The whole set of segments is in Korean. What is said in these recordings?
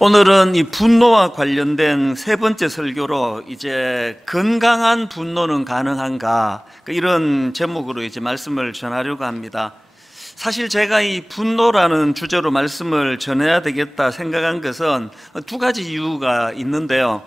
오늘은 이 분노와 관련된 세 번째 설교로 이제 건강한 분노는 가능한가 그 이런 제목으로 이제 말씀을 전하려고 합니다. 사실 제가 이 분노라는 주제로 말씀을 전해야 되겠다 생각한 것은 두 가지 이유가 있는데요.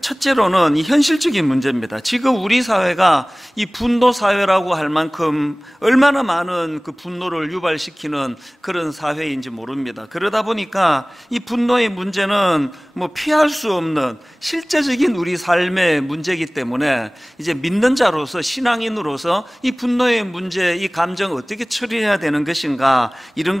첫째로는 이 현실적인 문제입니다. 지금 우리 사회가 이 분노 사회라고 할 만큼 얼마나 많은 그 분노를 유발시키는 그런 사회인지 모릅니다. 그러다 보니까 이 분노의 문제는 뭐 피할 수 없는 실제적인 우리 삶의 문제이기 때문에 이제 믿는 자로서 신앙인으로서 이 분노의 문제, 이 감정 어떻게 처리해야 되는 것인가 이런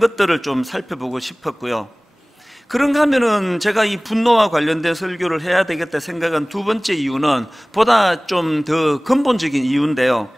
것들을 좀 살펴보고 싶었고요. 그런가 하면은 제가 이 분노와 관련된 설교를 해야 되겠다 생각한 두 번째 이유는 보다 좀 더 근본적인 이유인데요.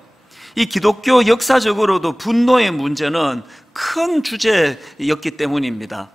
이 기독교 역사적으로도 분노의 문제는 큰 주제였기 때문입니다.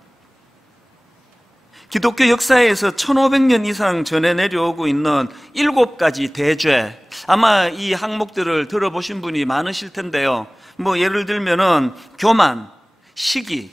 기독교 역사에서 1500년 이상 전에 내려오고 있는 일곱 가지 대죄. 아마 이 항목들을 들어보신 분이 많으실 텐데요. 뭐 예를 들면은 교만, 시기,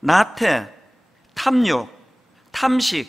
나태, 탐욕, 탐식,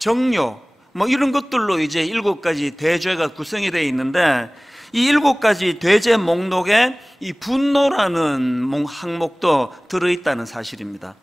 정욕, 뭐 이런 것들로 이제 일곱 가지 대죄가 구성이 되어 있는데 이 일곱 가지 대죄 목록에 이 분노라는 항목도 들어있다는 사실입니다.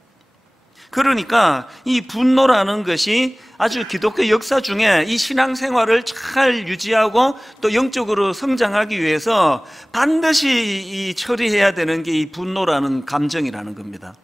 그러니까 이 분노라는 것이 아주 기독교 역사 중에 이 신앙생활을 잘 유지하고 또 영적으로 성장하기 위해서 반드시 이 처리해야 되는 게 이 분노라는 감정이라는 겁니다.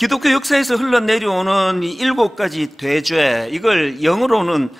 기독교 역사에서 흘러내려오는 이 일곱 가지 대죄, 이걸 영어로는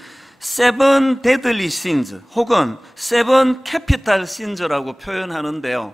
seven deadly sins 혹은 seven capital sins라고 표현하는데요.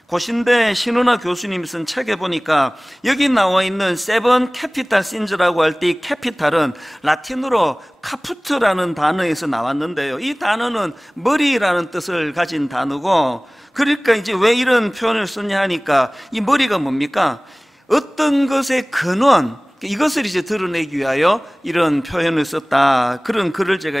고신대 신원하 교수님 쓴 책에 보니까 여기 나와 있는 seven capital sins라고 할 때 이 capital은 라틴어로 카푸트라는 단어에서 나왔는데요. 이 단어는 머리라는 뜻을 가진 단어고 그러니까 이제 왜 이런 표현을 썼냐 하니까 이 머리가 뭡니까? 어떤 것의 근원, 이것을 이제 드러내기 위하여 이런 표현을 썼다. 그런 글을 제가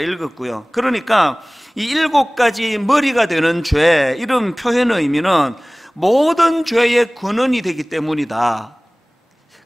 읽었고요. 그러니까 이 일곱 가지 머리가 되는 죄, 이런 표현의 의미는 모든 죄의 근원이 되기 때문이다.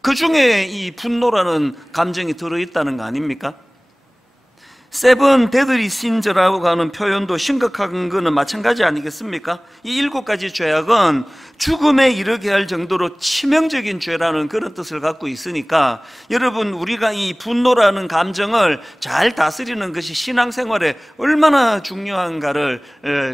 그 중에 이 분노라는 감정이 들어있다는 거 아닙니까? seven deadly sins라고 하는 표현도 심각한 것은 마찬가지 아니겠습니까? 이 일곱 가지 죄악은 죽음에 이르게 할 정도로 치명적인 죄라는 그런 뜻을 갖고 있으니까 여러분 우리가 이 분노라는 감정을 잘 다스리는 것이 신앙생활에 얼마나 중요한가를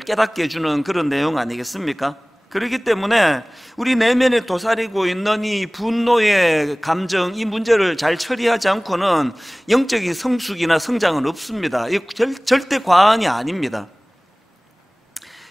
깨닫게 해주는 그런 내용 아니겠습니까? 그렇기 때문에 우리 내면에 도사리고 있는 이 분노의 감정, 이 문제를 잘 처리하지 않고는 영적인 성숙이나 성장은 없습니다. 이 절대 과언이 아닙니다.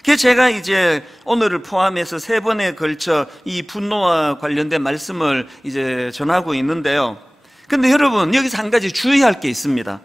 그 제가 이제 오늘을 포함해서 세 번에 걸쳐 이 분노와 관련된 말씀을 이제 전하고 있는데요. 근데 여러분, 여기서 한 가지 주의할 게 있습니다.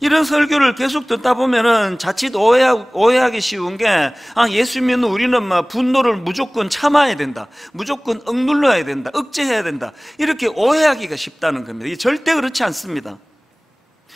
이런 설교를 계속 듣다 보면은 자칫 오해하, 기 쉬운 게, 아, 예수 믿는 우리는 막 분노를 무조건 참아야 된다. 무조건 억눌러야 된다. 억제해야 된다. 이렇게 오해하기가 쉽다는 겁니다. 절대 그렇지 않습니다.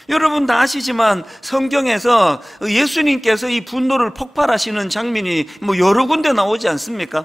여러분 다 아시지만 성경에서 예수님께서 이 분노를 폭발하시는 장면이 뭐 여러 군데 나오지 않습니까?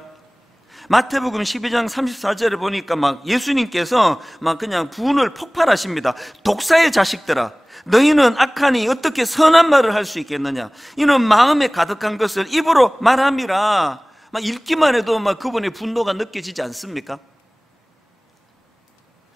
마태복음 12장 34절에 보니까 막 예수님께서 막 그냥 분을 폭발하십니다. 독사의 자식들아. 너희는 악하니 어떻게 선한 말을 할 수 있겠느냐? 이는 마음에 가득한 것을 입으로 말함이라. 막 읽기만 해도 막 그분의 분노가 느껴지지 않습니까?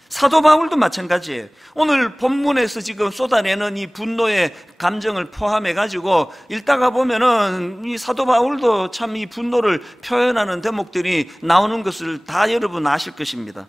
사도 바울도 마찬가지예요. 오늘 본문에서 지금 쏟아내는 이 분노의 감정을 포함해 가지고 읽다가 보면은 이 사도 바울도 참 이 분노를 표현하는 대목들이 나오는 것을 다 여러분 아실 것입니다.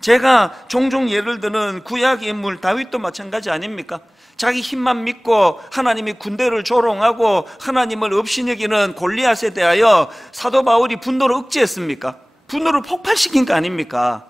제가 종종 예를 드는 구약 인물 다윗도 마찬가지 아닙니까? 자기 힘만 믿고 하나님이 군대를 조롱하고 하나님을 없이 여기는 골리앗에 대하여 사도 바울이 분노를 억제했습니까? 분노를 폭발시킨 거 아닙니까?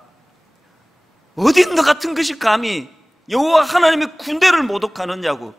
어디 너 같은 것이 감히 여호와 하나님의 군대를 모독하느냐고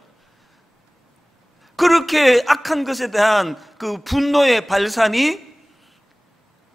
그렇게 악한 것에 대한 그 분노의 발산이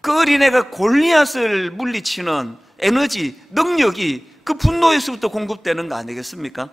그 어린애가 골리앗을 물리치는 에너지, 능력이 그 분노에서부터 공급되는 거 아니겠습니까?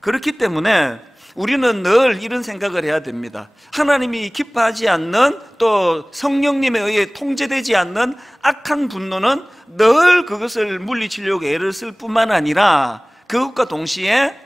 그렇기 때문에 우리는 늘 이런 생각을 해야 됩니다. 하나님이 기뻐하지 않는 또 성령님에 의해 통제되지 않는 악한 분노는 늘 그것을 물리치려고 애를 쓸 뿐만 아니라 그것과 동시에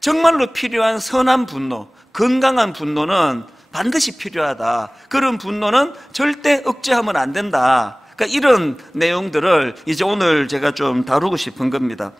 정말로 필요한 선한 분노, 건강한 분노는 반드시 필요하다. 그런 분노는 절대 억제하면 안 된다. 그러니까 이런 내용들을 이제 오늘 제가 좀 다루고 싶은 겁니다.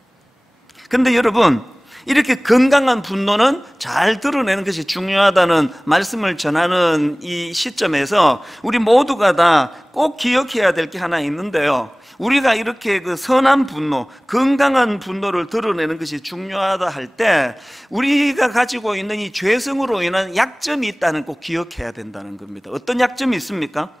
근데 여러분, 이렇게 건강한 분노는 잘 드러내는 것이 중요하다는 말씀을 전하는 이 시점에서 우리 모두가 다 꼭 기억해야 될 게 하나 있는데요. 우리가 이렇게 그 선한 분노, 건강한 분노를 드러내는 것이 중요하다 할 때 우리가 가지고 있는 이 죄성으로 인한 약점이 있다는 꼭 기억해야 된다는 겁니다. 어떤 약점이 있습니까?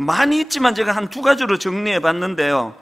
많이 있지만 제가 한 두 가지로 정리해 봤는데요.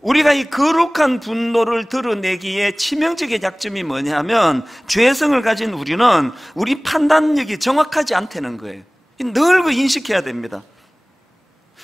우리가 이 거룩한 분노를 드러내기에 치명적인 약점이 뭐냐면 죄성을 가진 우리는 우리 판단력이 정확하지 않다는 거예요. 늘 그 인식해야 됩니다.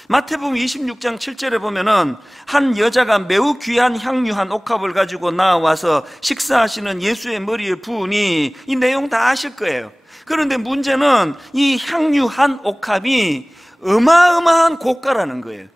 마태복음 26장 7절에 보면은 한 여자가 매우 귀한 향유 한 옥합을 가지고 나와서 식사하시는 예수의 머리에 부으니 이 내용 다 아실 거예요. 그런데 문제는 이 향유 한 옥합이 어마어마한 고가라는 거예요.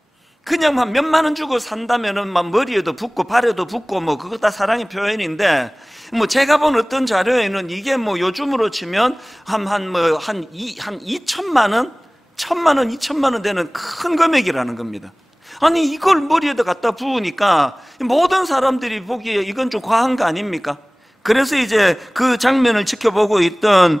그냥 막 몇만 원 주고 산다면은 막 머리에도 붙고 발에도 붙고 뭐 그거 다 사랑의 표현인데 뭐 제가 본 어떤 자료에는 이게 뭐 요즘으로 치면 한 한 뭐한 이한 2천만 원, 천만 원, 2천만 원 되는 큰 금액이라는 겁니다. 아니 이걸 머리에다 갖다 부으니까 모든 사람들이 보기에 이건 좀 과한 거 아닙니까? 그래서 이제 그 장면을 지켜보고 있던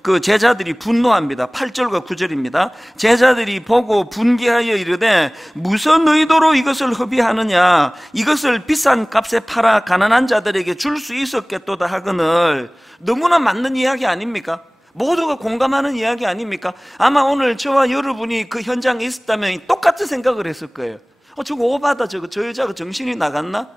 그 제자들이 분노합니다. 8절과 9절입니다. 제자들이 보고 분개하여 이르되 무슨 의도로 이것을 허비하느냐 이것을 비싼 값에 팔아 가난한 자들에게 줄 수 있었겠도다 하거늘 너무나 맞는 이야기 아닙니까? 모두가 공감하는 이야기 아닙니까? 아마 오늘 저와 여러분이 그 현장에 있었다면 똑같은 생각을 했을 거예요. 어, 저거 오바다, 저거, 저 여자가 정신이 나갔나?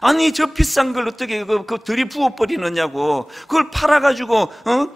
아니 저 비싼 걸 어떻게 그, 그 들이부어 버리느냐고. 그걸 팔아가지고 어?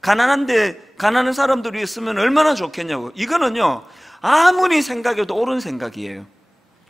가난한데 가난한 사람들이 있으면 얼마나 좋겠냐고. 이거는요 아무리 생각해도 옳은 생각이에요.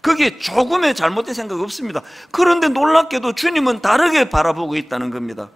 그게 조금의 잘못된 생각 없습니다. 그런데 놀랍게도 주님은 다르게 바라보고 있다는 겁니다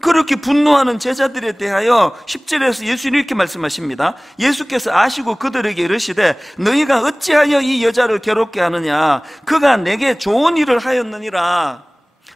그렇게 분노하는 제자들에 대하여 10절에서 예수님이 이렇게 말씀하십니다. 예수께서 아시고 그들에게 이르시되 너희가 어찌하여 이 여자를 괴롭게 하느냐 그가 내게 좋은 일을 하였느니라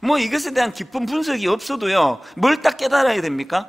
뭐 이것에 대한 깊은 분석이 없어도요 뭘 딱 깨달아야 됩니까?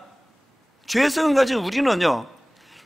죄성을 가진 우리는요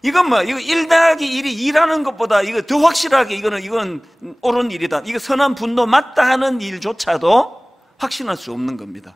이건 뭐 이거 1 더하기 1이 2라는 것보다 이거 더 확실하게 이거는 이건 옳은 일이다 이거 선한 분노 맞다 하는 일조차도 확신할 수 없는 겁니다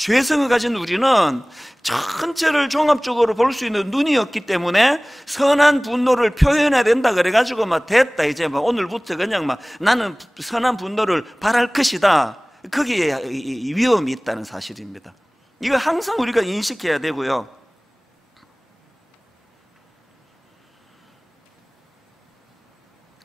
죄성을 가진 우리는 전체를 종합적으로 볼 수 있는 눈이 없기 때문에 선한 분노를 표현해야 된다 그래가지고 막 됐다. 이제 막 오늘부터 그냥 막 나는 선한 분노를 바랄 것이다. 거기에 위험이 있다는 사실입니다. 이거 항상 우리가 인식해야 되고요.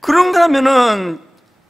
그런가 하면은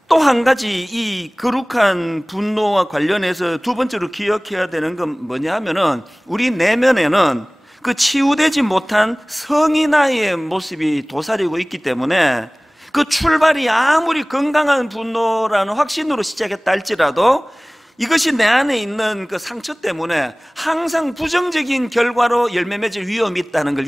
또 한 가지 이 거룩한 분노와 관련해서 두 번째로 기억해야 되는 건 뭐냐 하면은 우리 내면에는 그 치유되지 못한 성인아이의 모습이 도사리고 있기 때문에 그 출발이 아무리 건강한 분노라는 확신으로 시작했다 할지라도 이것이 내 안에 있는 그 상처 때문에 항상 부정적인 결과로 열매 맺을 위험이 있다는 걸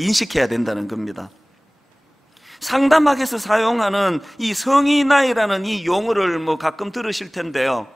인식해야 된다는 겁니다. 상담학에서 사용하는 이 성인아이라는 이 용어를 뭐 가끔 들으실 텐데요.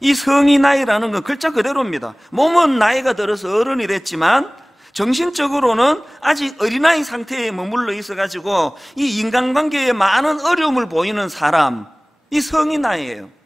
이 성인아이라는 건 글자 그대로입니다. 몸은 나이가 들어서 어른이 됐지만 정신적으로는 아직 어린아이 상태에 머물러 있어가지고 이 인간관계에 많은 어려움을 보이는 사람, 이 성인아이예요.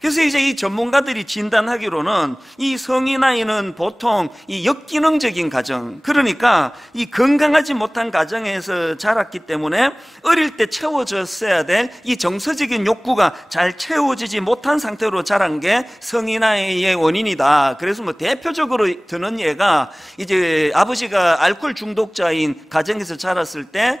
그래서 이제 이 전문가들이 진단하기로는 이 성인 아이는 보통 이 역기능적인 가정, 그러니까 이 건강하지 못한 가정에서 자랐기 때문에 어릴 때 채워졌어야 될 이 정서적인 욕구가 잘 채워지지 못한 상태로 자란 게 성인 아이의 원인이다. 그래서 뭐 대표적으로 드는 예가 이제 아버지가 알코올 중독자인 가정에서 자랐을 때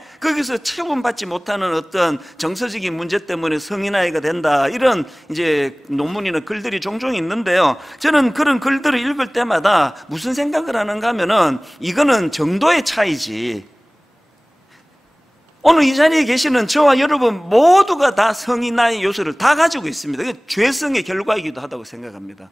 거기서 체험받지 못하는 어떤 정서적인 문제 때문에 성인 아이가 된다. 이런 이제 논문이나 글들이 종종 있는데요. 저는 그런 글들을 읽을 때마다 무슨 생각을 하는가 하면은 이거는 정도의 차이지. 오늘 이 자리에 계시는 저와 여러분 모두가 다 성이 나의 요소를 다 가지고 있습니다. 죄성의 결과이기도 하다고 생각합니다.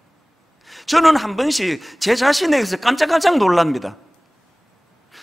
저는 한 번씩 제 자신에 서 깜짝깜짝 놀랍니다.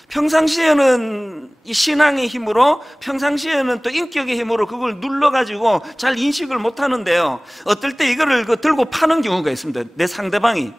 평상시에는 이 신앙의 힘으로 평상시에는 또 인격의 힘으로 그걸 눌러가지고 잘 인식을 못 하는데요. 어떨 때 이거를 그 들고 파는 경우가 있습니다. 내 상대방이.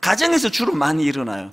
가정에서 주로 많이 일어나요.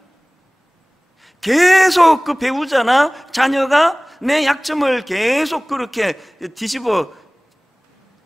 계속 그 배우자나 자녀가 내 약점을 계속 그렇게 뒤집어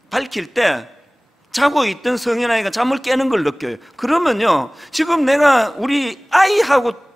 밝힐 때 자고 있던 성인아이가 잠을 깨는 걸 느껴요. 그러면요, 지금 내가 우리 아이하고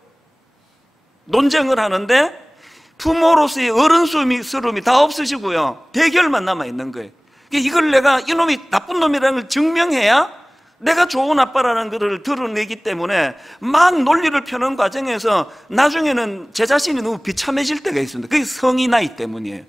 논쟁을 하는데 부모로서의 어른스러움이 다 없으시고요. 대결만 남아 있는 거예요. 이걸 내가 이놈이 나쁜 놈이라는 걸 증명해야 내가 좋은 아빠라는 것을 드러내기 때문에 막 논리를 펴는 과정에서 나중에는 제 자신이 너무 비참해질 때가 있습니다. 그게 성이 나이 때문이에요.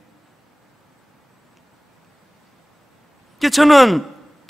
저는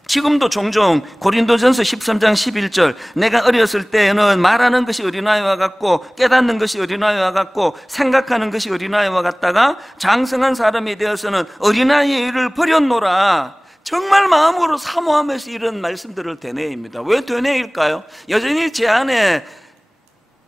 지금도 종종 고린도전서 13장 11절 내가 어렸을 때에는 말하는 것이 어린아이와 같고 깨닫는 것이 어린아이와 같고 생각하는 것이 어린아이와 같다가 장성한 사람이 되어서는 어린아이의 일을 버렸노라. 정말 마음으로 사모하면서 이런 말씀들을 되뇌입니다. 왜 되뇌일까요? 여전히 제 안에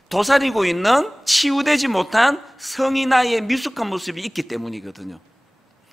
도사리고 있는 치유되지 못한 성이 나의 미숙한 모습이 있기 때문이거든요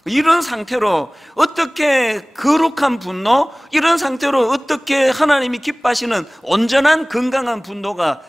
이런 상태로 어떻게 거룩한 분노, 이런 상태로 어떻게 하나님이 기뻐하시는 온전한 건강한 분노가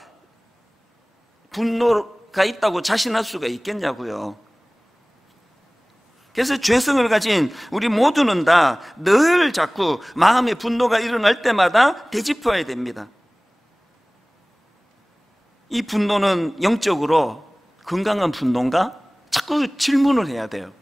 분노가 있다고 자신할 수가 있겠냐고요. 그래서 죄성을 가진 우리 모두는 다 늘 자꾸 마음의 분노가 일어날 때마다 되짚어야 됩니다. 이 분노는 영적으로 건강한 분노인가? 자꾸 질문을 해야 돼요.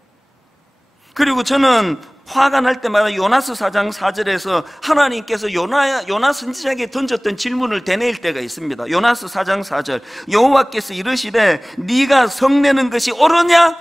그리고 저는 화가 날 때마다 요나스 4장 4절에서 하나님께서 요나, 요나 선지자에게 던졌던 질문을 되뇌일 때가 있습니다. 요나스 4장 4절 여호와께서 이르시되 네가 성내는 것이 옳으냐?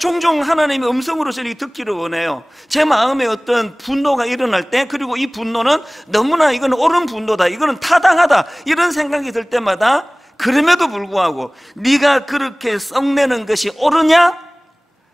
종종 하나님의 음성으로 저는 듣기를 원해요. 제 마음에 어떤 분노가 일어날 때, 그리고 이 분노는 너무나 이건 옳은 분노다, 이거는 타당하다, 이런 생각이 들 때마다 그럼에도 불구하고 네가 그렇게 썩내는 것이 옳으냐?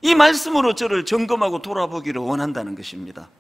이 말씀으로 저를 점검하고 돌아보기를 원한다는 것입니다.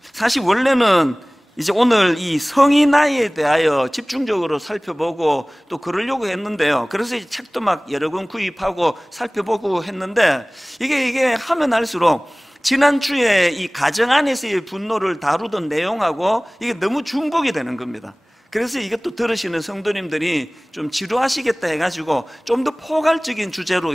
사실 원래는 이제 오늘 이 성이 나이에 대하여 집중적으로 살펴보고 또 그러려고 했는데요. 그래서 이 책도 막 여러 권 구입하고 살펴보고 했는데 이게 이게 하면 할수록 지난주에 이 가정 안에서의 분노를 다루던 내용하고 이게 너무 중복이 되는 겁니다. 그래서 이것도 들으시는 성도님들이 좀 지루하시겠다 해가지고 좀 더 포괄적인 주제로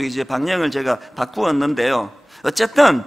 이제 방향을 제가 바꾸었는데요. 어쨌든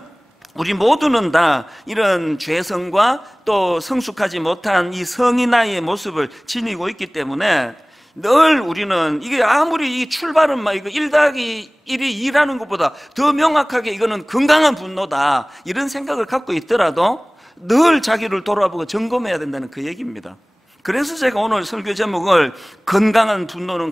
우리 모두는 다 이런 죄성과 또 성숙하지 못한 이 성이 나의 모습을 지니고 있기 때문에 늘 우리는 이게 아무리 이 출발은 막 이거 1 더하기 1이 2라는 것보다 더 명확하게 이거는 건강한 분노다 이런 생각을 갖고 있더라도 늘 자기를 돌아보고 점검해야 된다는 그 얘기입니다. 그래서 제가 오늘 설교 제목을 건강한 분노는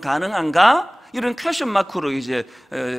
가능한가? 이런 question mark로 이제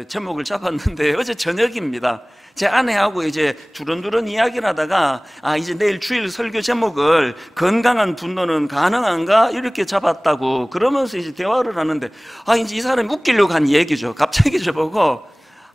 제목을 잡았는데 어제 저녁입니다. 제 아내하고 이제 두런두런 이야기를 하다가 아 이제 내일 주일 설교 제목을 건강한 분노는 가능한가 이렇게 잡았다고 그러면서 이제 대화를 하는데 아 이제 이 사람이 웃기려고 한 얘기죠. 갑자기 저보고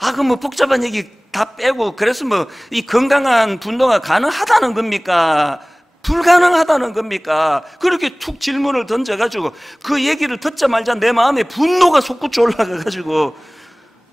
아 그럼 뭐 복잡한 얘기 다 빼고 그래서 뭐 이 건강한 분노가 가능하다는 겁니까? 불가능하다는 겁니까? 그렇게 툭 질문을 던져가지고 그 얘기를 듣자 말자 내 마음에 분노가 솟구쳐 올라가가지고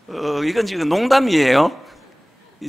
어, 이건 지금 농담이에요.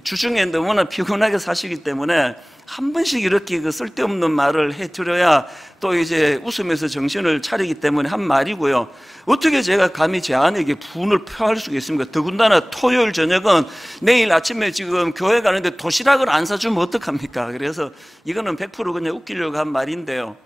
주중에 너무나 피곤하게 사시기 때문에 한 번씩 이렇게 그 쓸데없는 말을 해드려야 또 이제 웃으면서 정신을 차리기 때문에 한 말이고요. 어떻게 제가 감히 제 아내에게 분을 표할 수가 있습니까? 더군다나 토요일 저녁은 내일 아침에 지금 교회 가는데 도시락을 안 사주면 어떡합니까? 그래서 이거는 100% 그냥 웃기려고 한 말인데요.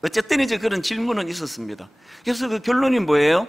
어쨌든 이제 그런 질문은 있었습니다. 그래서 그 결론이 뭐예요?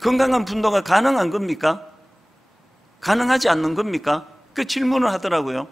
건강한 분노가 가능한 겁니까? 가능하지 않는 겁니까? 그 질문을 하더라고요.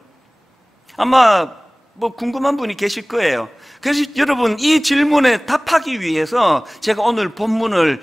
아마 뭐 궁금한 분이 계실 거예요. 그래서 여러분 이 질문에 답하기 위해서 제가 오늘 본문을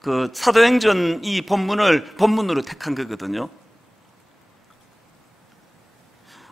그 사도행전 이 본문을 본문으로 택한 거거든요.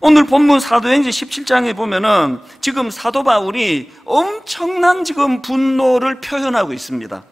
오늘 본문 사도행전 17장에 보면은 지금 사도 바울이 엄청난 지금 분노를 표현하고 있습니다.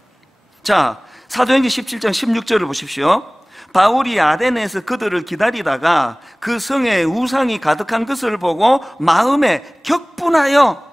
자, 사도행전 17장 16절을 보십시오. 바울이 아덴에서 그들을 기다리다가 그 성에 우상이 가득한 것을 보고 마음에 격분하여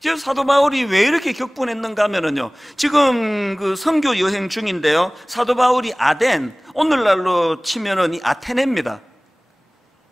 지금 사도 바울이 왜 이렇게 격분했는가 하면은요. 지금 그 선교 여행 중인데요. 사도 바울이 아덴, 오늘날로 치면은 이 아테네입니다.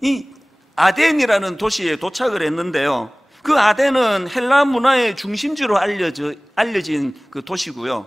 이 아덴이라는 도시에 도착을 했는데요. 그 아덴은 헬라 문화의 중심지로 알려져, 알려진 그 도시고요.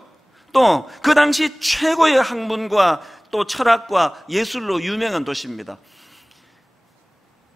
또 그 당시 최고의 학문과 또 철학과 예술로 유명한 도시입니다.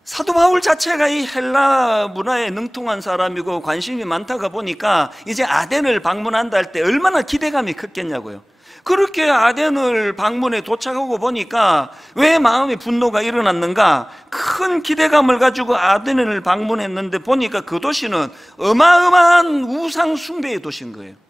사도 바울 자체가 이 헬라 문화에 능통한 사람이고 관심이 많다가 보니까 이제 아덴을 방문한다 할 때 얼마나 기대감이 컸겠냐고요. 그렇게 아덴을 방문해 도착하고 보니까 왜 마음의 분노가 일어났는가? 큰 기대감을 가지고 아덴을 방문했는데 보니까 그 도시는 어마어마한 우상 숭배의 도시인 거예요.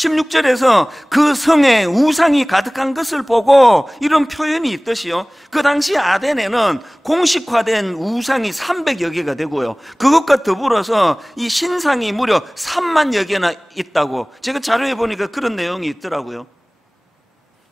16절에서 그 성에 우상이 가득한 것을 보고 이런 표현이 있듯이요. 그 당시 아덴에는 공식화된 우상이 300여 개가 되고요. 그것과 더불어서 이 신상이 무려 3만여 개나 있다고 제가 자료에 보니까 그런 내용이 있더라고요.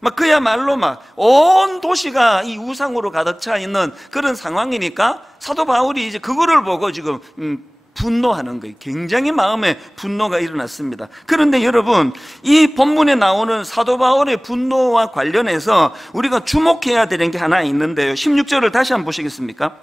막 그야말로 막 온 도시가 이 우상으로 가득 차 있는 그런 상황이니까 사도 바울이 이제 그거를 보고 지금 음, 분노하는 거예요. 굉장히 마음에 분노가 일어났습니다. 그런데 여러분, 이 본문에 나오는 사도 바울의 분노와 관련해서 우리가 주목해야 되는 게 하나 있는데요. 16절을 다시 한번 보시겠습니까?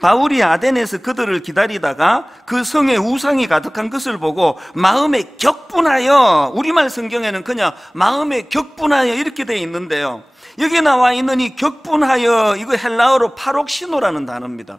바울이 아덴에서 그들을 기다리다가 그 성에 우상이 가득한 것을 보고 마음에 격분하여 우리말 성경에는 그냥 마음에 격분하여 이렇게 되어 있는데요. 여기 나와 있는 이 격분하여 이거 헬라어로 파록시노라는 단어입니다.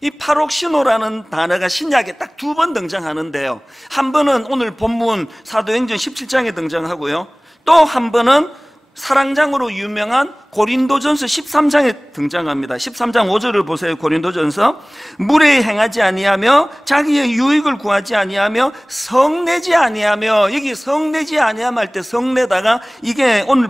이 파록시노라는 단어가 신약에 딱 두 번 등장하는데요. 한 번은 오늘 본문 사도행전 17장에 등장하고요. 또 한 번은 사랑장으로 유명한 고린도전서 13장에 등장합니다. 13장 5절을 보세요. 고린도전서 물에 행하지 아니하며 자기의 유익을 구하지 아니하며 성내지 아니하며 여기 성내지 아니하며 할때 성내다가 이게 오늘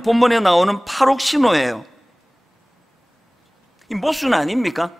본문에 나오는 파록신호예요. 이 모순 아닙니까?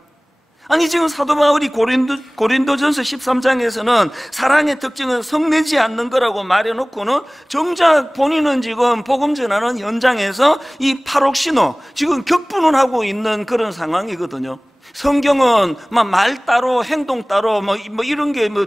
아니 지금 사도 바울이 고린도, 고린도전서 13장에서는 사랑의 특징은 성내지 않는 거라고 말해놓고는 정작 본인은 지금 복음 전하는 현장에서 이 파록신호 지금 격분을 하고 있는 그런 상황이거든요. 성경은 말 따로 행동 따로 뭐, 뭐 이런 게 뭐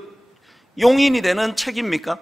용인이 되는 책입니까?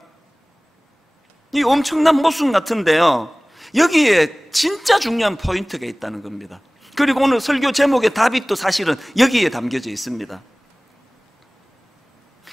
이 엄청난 모순 같은데요. 여기에 진짜 중요한 포인트가 있다는 겁니다. 그리고 오늘 설교 제목의 답이 또 사실은 여기에 담겨져 있습니다.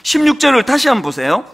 16절을 다시 한번 보세요.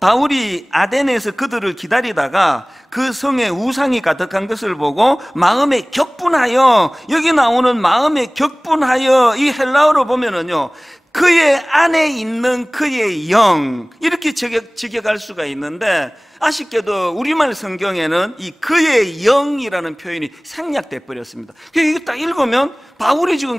바울이 아덴에서 그들을 기다리다가 그 성에 우상이 가득한 것을 보고 마음에 격분하여 여기 나오는 마음에 격분하여 이 헬라어로 보면은요 그의 안에 있는 그의 영 이렇게 직역, 직역할 수가 있는데 아쉽게도 우리말 성경에는 이 그의 영이라는 표현이 생략돼 버렸습니다. 이게 딱 읽으면 바울이 지금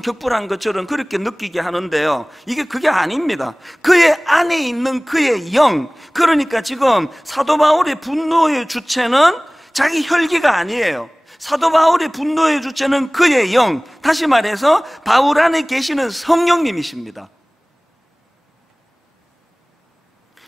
격분한 것처럼 그렇게 느끼게 하는데요. 이게 그게 아닙니다. 그의 안에 있는 그의 영. 그러니까 지금 사도 바울의 분노의 주체는 자기 혈기가 아니에요. 사도 바울의 분노의 주체는 그의 영. 다시 말해서 바울 안에 계시는 성령님이십니다.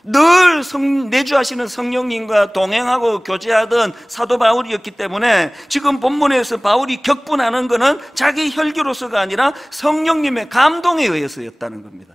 늘 성, 내주하시는 성령님과 동행하고 교제하던 사도 바울이었기 때문에 지금 본문에서 바울이 격분하는 것은 자기 혈기로서가 아니라 성령님의 감동에 의해서였다는 겁니다.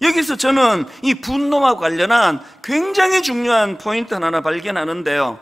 여기서 저는 이 분노와 관련한 굉장히 중요한 포인트 하나 발견하는데요.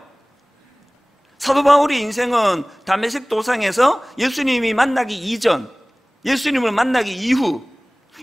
사도 바울의 인생은 담메색 도상에서 예수님이 만나기 이전, 예수님을 만나기 이후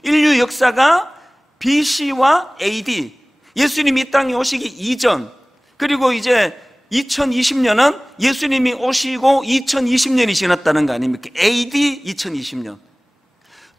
인류 역사가 BC와 AD 예수님이 이 땅에 오시기 이전 그리고 이제 2020년은 예수님이 오시고 2020년이 지났다는 거 아닙니까? AD 2020년.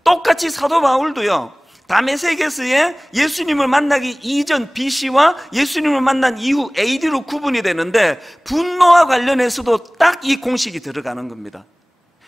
똑같이 사도 바울도요 담에색에서의 예수님을 만나기 이전 BC와 예수님을 만난 이후 AD로 구분이 되는데 분노와 관련해서도 딱 이 공식이 들어가는 겁니다.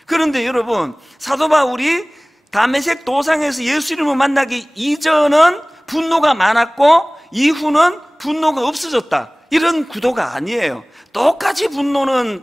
그런데 여러분 사도 바울이 담메색 도상에서 예수님을 만나기 이전은 분노가 많았고 이후는 분노가 없어졌다. 이런 구도가 아니에요. 똑같이 분노는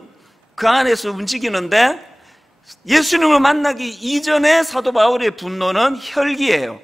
그 안에서 움직이는데 예수님을 만나기 이전에 사도 바울의 분노는 혈기예요.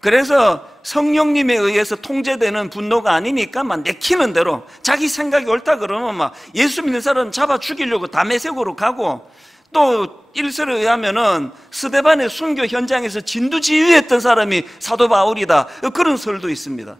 그래서 성령님에 의해서 통제되는 분노가 아니니까 막 내키는 대로 자기 생각이 옳다 그러면 막 예수 믿는 사람 잡아 죽이려고 담에색으로 가고 또 일설에 의하면은 스데반의 순교 현장에서 진두지휘했던 사람이 사도 바울이다 그런 설도 있습니다.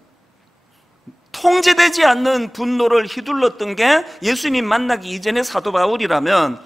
통제되지 않는 분노를 휘둘렀던 게 예수님 만나기 이전의 사도 바울이라면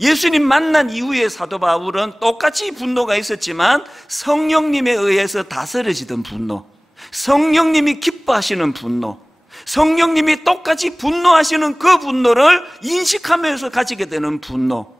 예수님 만난 이후의 사도 바울은 똑같이 분노가 있었지만 성령님에 의해서 다스려지던 분노, 성령님이 기뻐하시는 분노, 성령님이 똑같이 분노하시는 그 분노를 인식하면서 가지게 되는 분노.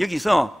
여기서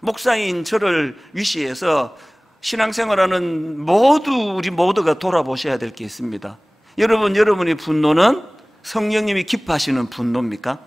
목사인 저를 위시해서 신앙생활하는 모두 우리 모두가 돌아보셔야 될 게 있습니다. 여러분, 여러분의 분노는 성령님이 기뻐하시는 분노입니까?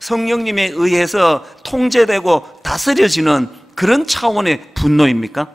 성령님에 의해서 통제되고 다스려지는 그런 차원의 분노입니까?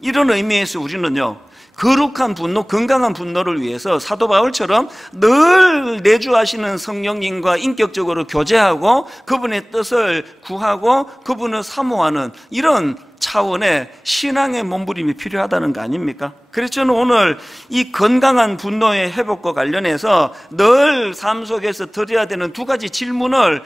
이런 의미에서 우리는요, 거룩한 분노, 건강한 분노를 위해서 사도 바울처럼 늘 내주하시는 성령님과 인격적으로 교제하고 그분의 뜻을 구하고 그분을 사모하는 이런 차원의 신앙의 몸부림이 필요하다는 거 아닙니까? 그래서 저는 오늘 이 건강한 분노의 회복과 관련해서 늘 삶 속에서 드려야 되는 두 가지 질문을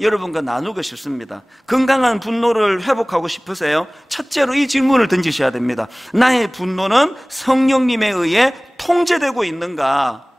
여러분과 나누고 싶습니다. 건강한 분노를 회복하고 싶으세요? 첫째로 이 질문을 던지셔야 됩니다. 나의 분노는 성령님에 의해 통제되고 있는가?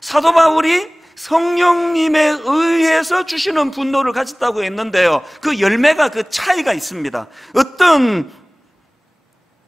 사도 바울이 성령님에 의해서 주시는 분노를 가졌다고 했는데요. 그 열매가 그 차이가 있습니다. 어떤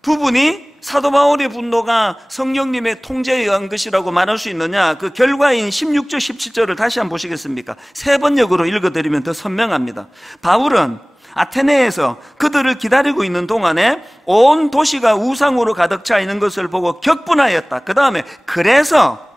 부분이 사도 바울의 분노가 성령님의 통제에 의한 것이라고 말할 수 있느냐? 그 결과인 16절, 17절을 다시 한번 보시겠습니까? 세 번역으로 읽어드리면 더 선명합니다. 바울은 아테네에서 그들을 기다리고 있는 동안에 온 도시가 우상으로 가득 차 있는 것을 보고 격분하였다. 그 다음에 그래서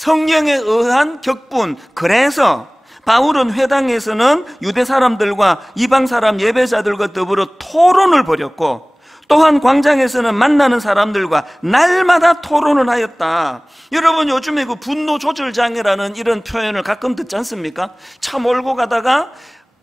성령에 의한 격분. 그래서 바울은 회당에서는 유대 사람들과 이방 사람 예배자들과 더불어 토론을 벌였고 또한 광장에서는 만나는 사람들과 날마다 토론을 하였다. 여러분 요즘에 그 분노 조절 장애라는 이런 표현을 가끔 듣지 않습니까? 차 몰고 가다가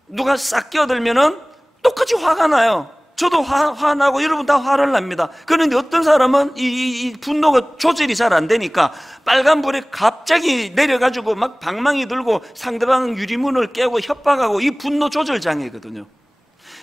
누가 싹 끼어들면은 똑같이 화가 나요. 저도 화, 화나고 여러분 다 화를 납니다. 그런데 어떤 사람은 이, 이, 이 분노가 조절이 잘 안 되니까 빨간불에 갑자기 내려가지고 막 방망이 들고 상대방 유리문을 깨고 협박하고 이 분노 조절 장애거든요.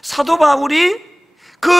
사도 바울이 그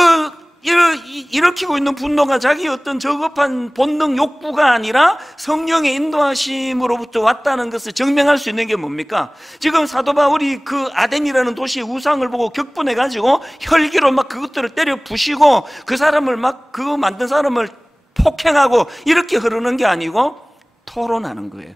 일으키고 있는 분노가 자기 어떤 저급한 본능 욕구가 아니라 성령의 인도하심으로부터 왔다는 것을 증명할 수 있는 게 뭡니까? 지금 사도 바울이 그 아덴이라는 도시의 우상을 보고 격분해 가지고 혈기로 막 그것들을 때려 부시고 그 사람을 막 그 만든 사람을 폭행하고 이렇게 흐르는 게 아니고 토론하는 거예요.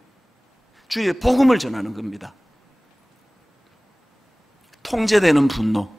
주의 복음을 전하는 겁니다. 통제되는 분노.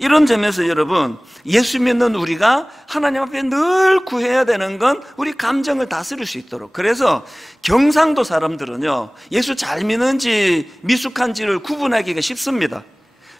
이런 점에서 여러분, 예수 믿는 우리가 하나님 앞에 늘 구해야 되는 건 우리 감정을 다스릴 수 있도록. 그래서 경상도 사람들은요, 예수 잘 믿는지 미숙한지를 구분하기가 쉽습니다.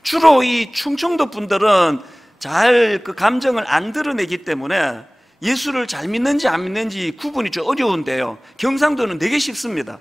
주로 이 충청도 분들은 잘 그 감정을 안 드러내기 때문에 예수를 잘 믿는지 안 믿는지 구분이 좀 어려운데요. 경상도는 되게 쉽습니다.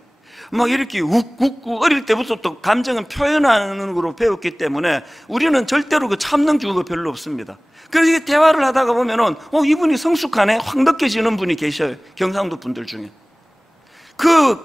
막 이렇게 웃고 어릴 때부터 또 감정은 표현하는 거로 배웠기 때문에 우리는 절대로 그 참는 경우가 별로 없습니다. 그래서 대화를 하다가 보면은 어 이분이 성숙하네 확 느껴지는 분이 계셔요. 경상도 분들 중에. 그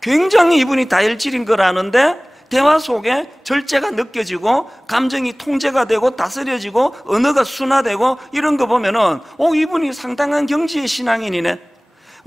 굉장히 이분이 다혈질인 걸 아는데 대화 속에 절제가 느껴지고 감정이 통제가 되고 다스려지고 언어가 순화되고 이런 거 보면은 어 이분이 상당한 경지의 신앙인이네.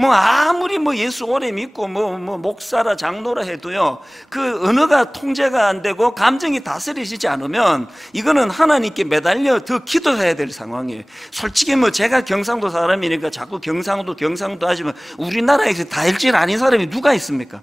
뭐 아무리 뭐 예수 오래 믿고 뭐, 뭐 목사라 장로라 해도요 그 언어가 통제가 안 되고 감정이 다스려지지 않으면 이거는 하나님께 매달려 더 기도해야 될 상황이에요 솔직히 뭐 제가 경상도 사람이니까 자꾸 경상도 경상도 하지만 우리나라에서 다일질 아닌 사람이 누가 있습니까?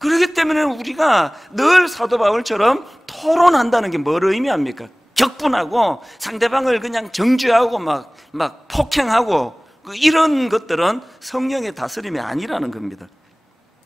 그렇기 때문에 우리가 늘 사도 바울처럼 토론한다는 게 뭘 의미합니까? 격분하고 상대방을 그냥 정죄하고 막, 막 폭행하고 그 이런 것들은 성령의 다스림이 아니라는 겁니다.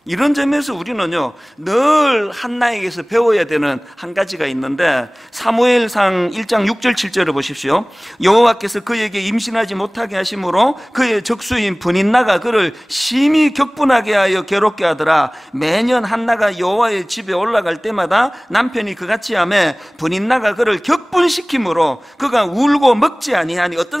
이런 점에서 우리는요, 늘 한나에게서 배워야 되는 한 가지가 있는데, 사무엘상 1장 6절 7절을 보십시오. 여호와께서 그에게 임신하지 못하게 하심으로 그의 적수인 분인나가 그를 심히 격분하게 하여 괴롭게 하더라. 매년 한나가 여호와의 집에 올라갈 때마다 남편이 그같이 하매 분인나가 그를 격분시킴으로 그가 울고 먹지 아니하니 어떤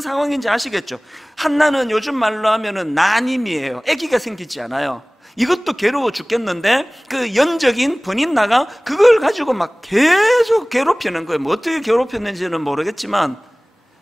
상황인지 아시겠죠? 한나는 요즘 말로 하면은 난임이에요. 아기가 생기지 않아요. 이것도 괴로워 죽겠는데 그 연적인 번인나가 그걸 가지고 막 계속 괴롭히는 거예요. 뭐 어떻게 괴롭혔는지는 모르겠지만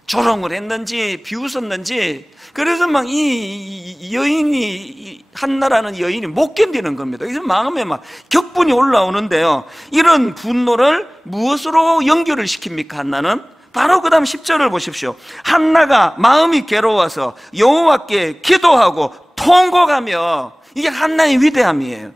조롱을 했는지 비웃었는지 그래서 막 이 여인이 한나라는 여인이 못 견디는 겁니다. 그래서 마음에 막 격분이 올라오는데요. 이런 분노를 무엇으로 연결을 시킵니까? 한나는 바로 그 다음 10절을 보십시오. 한나가 마음이 괴로워서 여호와께 기도하고 통곡하며 이게 한나의 위대함이에요.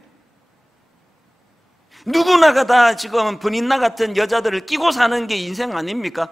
누구나가 다 지금 분인나 같은 여자들을 끼고 사는 게 인생 아닙니까?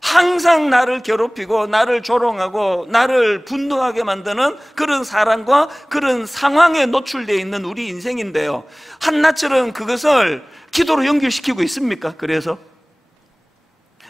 항상 나를 괴롭히고 나를 조롱하고 나를 분노하게 만드는 그런 사람과 그런 상황에 노출되어 있는 우리 인생인데요. 한나처럼 그것을 기도로 연결시키고 있습니까? 그래서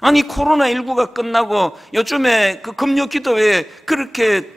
아니 코로나19가 끝나고 요즘에 그 금요 기도에 그렇게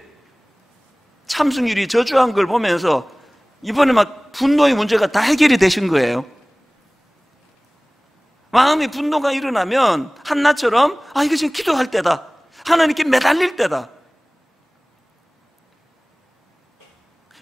참승률이 저조한 걸 보면서 이번에 막 분노의 문제가 다 해결이 되신 거예요. 마음의 분노가 일어나면 한나처럼 아 이거 지금 기도할 때다. 하나님께 매달릴 때다.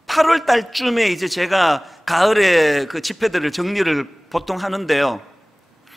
8월 달쯤에 이제 제가 가을에 그 집회들을 정리를 보통 하는데요.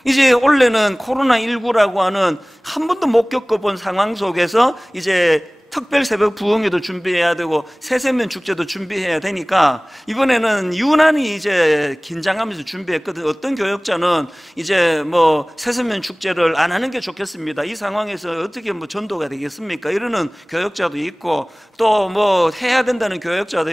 이제 올해는 코로나19라고 하는 한 번도 못 겪어본 상황 속에서 이제 특별 새벽 부흥회도 준비해야 되고 새세면 축제도 준비해야 되니까 이번에는 유난히 이제 긴장하면서 준비했거든. 어떤 교역자는 이제 뭐 새세면 축제를 안 하는 게 좋겠습니다. 이 상황에서 어떻게 뭐 전도가 되겠습니까? 이러는 교역자도 있고 또 뭐 해야 된다는 교역자도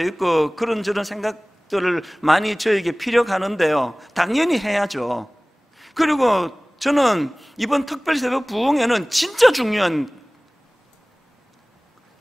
있고 그런 저런 생각들을 많이 저에게 피력하는데요. 당연히 해야죠. 그리고 저는 이번 특별 새벽 부흥회는 진짜 중요한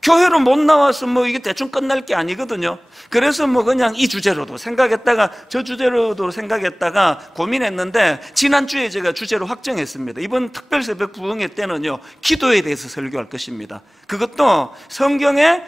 교회로 못 나와서 뭐 이게 대충 끝날 게 아니거든요. 그래서 뭐 그냥 이 주제로도 생각했다가 저 주제로도 생각했다가 고민했는데 지난주에 제가 주제로 확정했습니다. 이번 특별 새벽 부흥회 때는요. 기도에 대해서 설교할 것입니다. 그것도 성경에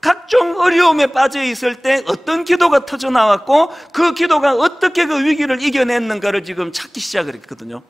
각종 어려움에 빠져 있을 때 어떤 기도가 터져 나왔고 그 기도가 어떻게 그 위기를 이겨냈는가를 지금 찾기 시작을 했거든요.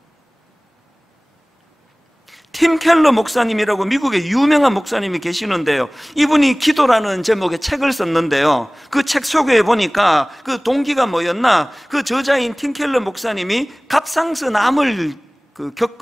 팀 켈러 목사님이라고 미국의 유명한 목사님이 계시는데요. 이분이 기도라는 제목의 책을 썼는데요. 그 책 소개해 보니까 그 동기가 뭐였나? 그 저자인 팀 켈러 목사님이 갑상스 암을 그 겪,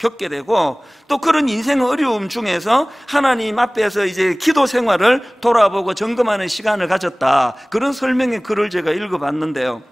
겪게 되고 또 그런 인생 어려움 중에서 하나님 앞에서 이제 기도 생활을 돌아보고 점검하는 시간을 가졌다. 그런 설명의 글을 제가 읽어봤는데요.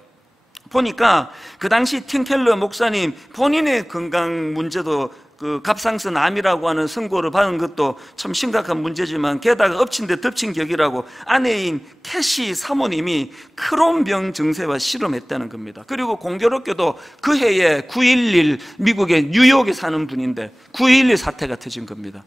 보니까 그 당시 팀켈러 목사님 본인의 건강 문제도 그 갑상선 암이라고 하는 선고를 받은 것도 참 심각한 문제지만 게다가 엎친 데 덮친 격이라고 아내인 캐시 사모님이 크론병 증세와 씨름했다는 겁니다. 그리고 공교롭게도 그 해에 9.11 미국의 뉴욕에 사는 분인데 9.11 사태가 터진 겁니다.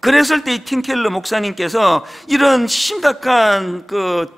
그랬을 때 이 팀켈러 목사님께서 이런 심각한 그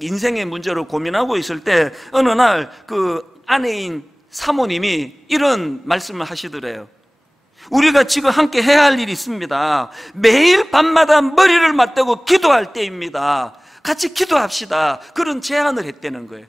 인생의 문제로 고민하고 있을 때 어느 날 그 아내인 사모님이 이런 말씀을 하시더래요. 우리가 지금 함께 해야 할 일이 있습니다. 매일 밤마다 머리를 맞대고 기도할 때입니다. 같이 기도합시다. 그런 제안을 했다는 거예요.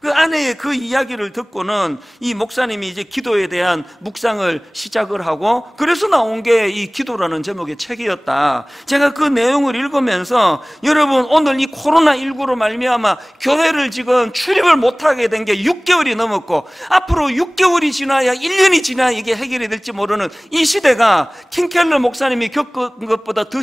그 아내의 그 이야기를 듣고는 이 목사님이 이제 기도에 대한 묵상을 시작을 하고 그래서 나온 게 이 기도라는 제목의 책이었다. 제가 그 내용을 읽으면서 여러분 오늘 이 코로나19로 말미암아 교회를 지금 출입을 못하게 된 게 6개월이 넘었고 앞으로 6개월이 지나야 1년이 지나야 이게 해결이 될지 모르는 이 시대가 킹켈러 목사님이 겪은 것보다 더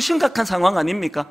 심각한 상황 아닙니까?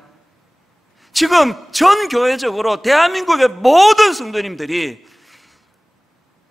지금 전 교회적으로 대한민국의 모든 성도님들이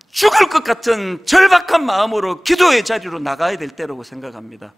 죽을 것 같은 절박한 마음으로 기도의 자리로 나가야 될 때라고 생각합니다.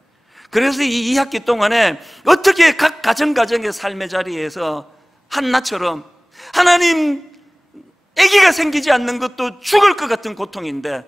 그래서 이 2학기 동안에 어떻게 각 가정 가정의 삶의 자리에서 한나처럼 하나님 아기가 생기지 않는 것도 죽을 것 같은 고통인데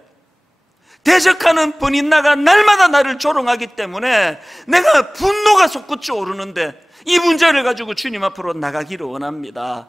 대적하는 번인나가 날마다 나를 조롱하기 때문에 내가 분노가 솟구쳐 오르는데 이 문제를 가지고 주님 앞으로 나가기를 원합니다.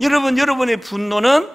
여러분, 여러분의 분노는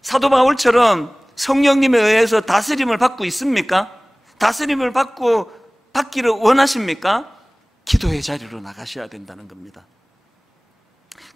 사도 바울처럼 성령님에 의해서 다스림을 받고 있습니까? 다스림을 받고 받기를 원하십니까? 기도의 자리로 나가셔야 된다는 겁니다.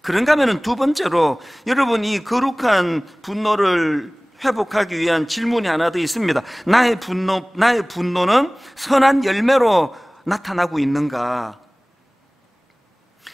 그런가 하면 두 번째로 여러분 이 거룩한 분노를 회복하기 위한 질문이 하나 더 있습니다. 나의 분노, 나의 분노는 선한 열매로 나타나고 있는가?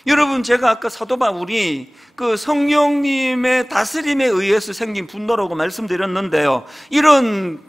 여러분, 제가 아까 사도 바울이 그 성령님의 다스림에 의해서 생긴 분노라고 말씀드렸는데요. 이런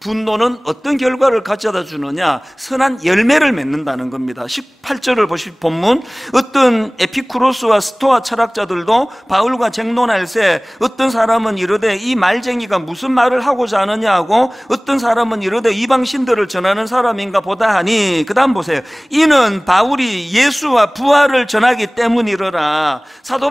분노는 어떤 결과를 가져다 주느냐? 선한 열매를 맺는다는 겁니다. 18절을 보실 본문 어떤 에피쿠로스와 스토아 철학자들도 바울과 쟁론할 새 어떤 사람은 이르되 이 말쟁이가 무슨 말을 하고자 하느냐 하고 어떤 사람은 이르되 이방 신들을 전하는 사람인가 보다 하니 그다음 보세요. 이는 바울이 예수와 부활을 전하기 때문이러라. 사도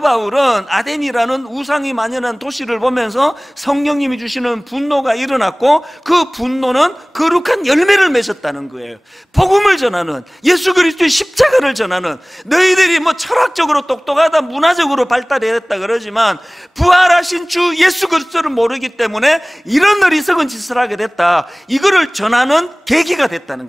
바울은 아덴이라는 우상이 만연한 도시를 보면서 성령님이 주시는 분노가 일어났고 그 분노는 거룩한 열매를 맺었다는 거예요. 복음을 전하는 예수 그리스도의 십자가를 전하는 너희들이 뭐 철학적으로 똑똑하다 문화적으로 발달했다 그러지만 부활하신 주 예수 그리스도를 모르기 때문에 이런 어리석은 짓을 하게 됐다. 이거를 전하는 계기가 됐다는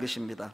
것입니다.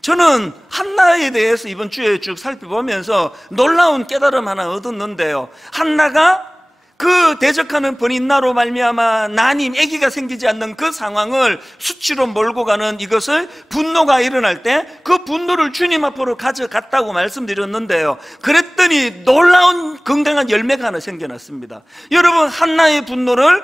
저는 한나에 대해서 이번 주에 쭉 살펴보면서 놀라운 깨달음 하나 얻었는데요. 한나가 그 대적하는 번인나로 말미암아 나님 아기가 생기지 않는 그 상황을 수치로 몰고 가는 이것을 분노가 일어날 때 그 분노를 주님 앞으로 가져갔다고 말씀드렸는데요. 그랬더니 놀라운 건강한 열매가 하나 생겨났습니다. 여러분 한나의 분노를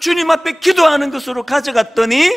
주님 앞에 기도하는 것으로 가져갔더니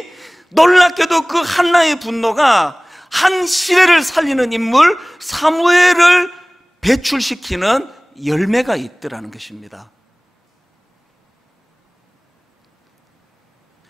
놀랍게도 그 한나의 분노가 한 시대를 살리는 인물 사무엘을 배출시키는 열매가 있더라는 것입니다.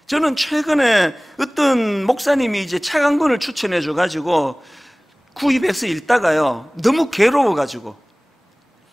저는 최근에 어떤 목사님이 이제 책 한 권을 추천해 줘 가지고 구입해서 읽다가요. 너무 괴로워 가지고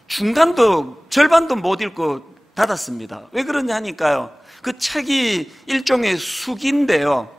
중간도 절반도 못 읽고 닫았습니다. 왜 그러냐 하니까요. 그 책이 일종의 숙인데요.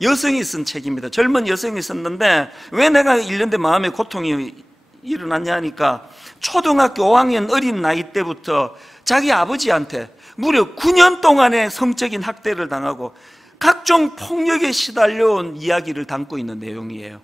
여성이 쓴 책입니다. 젊은 여성이 썼는데 왜 내가 읽는데 마음에 고통이 일어났냐 하니까 초등학교 5학년 어린 나이 때부터 자기 아버지한테 무려 9년 동안의 성적인 학대를 당하고 각종 폭력에 시달려온 이야기를 담고 있는 내용이에요.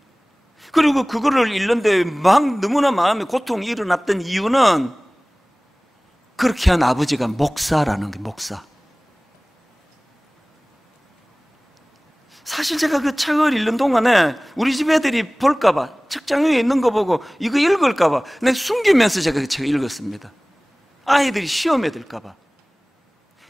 그리고 그거를 읽는데 막 너무나 마음에 고통이 일어났던 이유는 그렇게 한 아버지가 목사라는 게 목사. 사실 제가 그 책을 읽는 동안에 우리 집 애들이 볼까봐 책장 위에 있는 거 보고 이거 읽을까봐 숨기면서 제가 그 책을 읽었습니다. 아이들이 시험에 들까봐.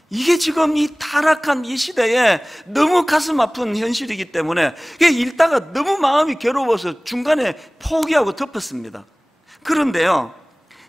이게 지금 이 타락한 이 시대에 너무 가슴 아픈 현실이기 때문에 읽다가 너무 마음이 괴로워서 중간에 포기하고 덮었습니다. 그런데요,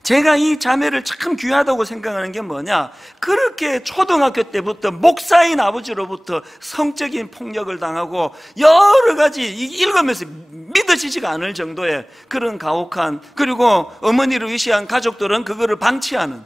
제가 이 자매를 참 귀하다고 생각하는 게 뭐냐? 그렇게 초등학교 때부터 목사인 아버지로부터 성적인 폭력을 당하고 여러 가지 읽으면서 믿어지지가 않을 정도의 그런 가혹한 그리고 어머니를 위시한 가족들은 그거를 방치하는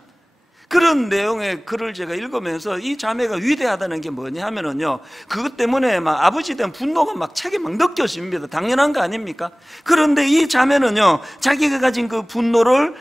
그런 내용의 글을 제가 읽으면서 이 자매가 위대하다는 게 뭐냐 하면은요, 그것 때문에 막 아버지 된 분노가 막 책에 막 느껴집니다. 당연한 거 아닙니까? 그런데 이 자매는요, 자기가 가진 그 분노를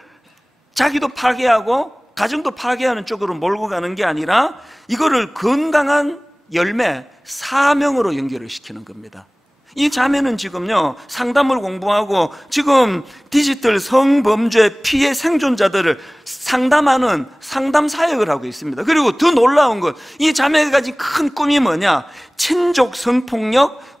자기도 파괴하고 가정도 파괴하는 쪽으로 몰고 가는 게 아니라 이거를 건강한 열매, 사명으로 연결을 시키는 겁니다. 이 자매는 지금요, 상담을 공부하고 지금 디지털 성범죄 피해 생존자들을 상담하는 상담 사역을 하고 있습니다. 그리고 더 놀라운 것, 이 자매가 가진 큰 꿈이 뭐냐? 친족 성폭력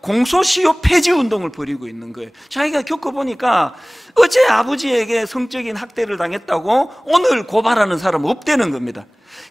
공소시효 폐지 운동을 벌이고 있는 거예요. 자기가 겪어보니까 어제 아버지에게 성적인 학대를 당했다고 오늘 고발하는 사람 없다는 겁니다.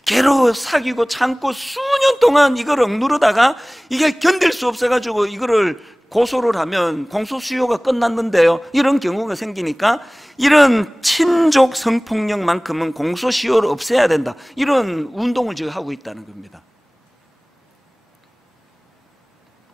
괴로워 사귀고 참고 수년 동안 이걸 억누르다가 이게 견딜 수 없어가지고 이거를 고소를 하면 공소수요가 끝났는데요. 이런 경우가 생기니까 이런 친족 성폭력만큼은 공소시효를 없애야 된다. 이런 운동을 지금 하고 있다는 겁니다.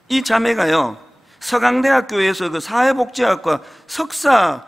이 자매가요, 서강대학교에서 그 사회복지학과 석사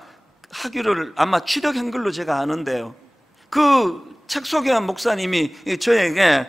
학위를 아마 취득한 걸로 제가 아는데요. 그 책 소개한 목사님이 저에게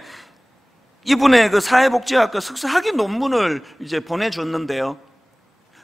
이분의 그 사회복지학과 석사 학위 논문을 이제 보내줬는데요.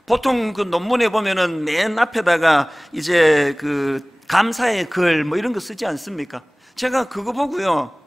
보통 그 논문에 보면은 맨 앞에다가 이제 그 감사의 글 뭐 이런 거 쓰지 않습니까? 제가 그거 보고요.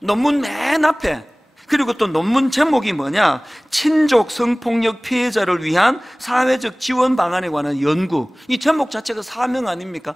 논문 맨 앞에 그리고 또 논문 제목이 뭐냐? 친족 성폭력 피해자를 위한 사회적 지원 방안에 관한 연구. 이 제목 자체가 사명 아닙니까?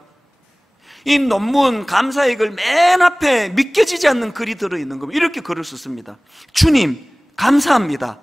이 논문 감사의 글 맨 앞에 믿겨지지 않는 글이 들어있는 겁니다. 이렇게 글을 썼습니다. 주님, 감사합니다.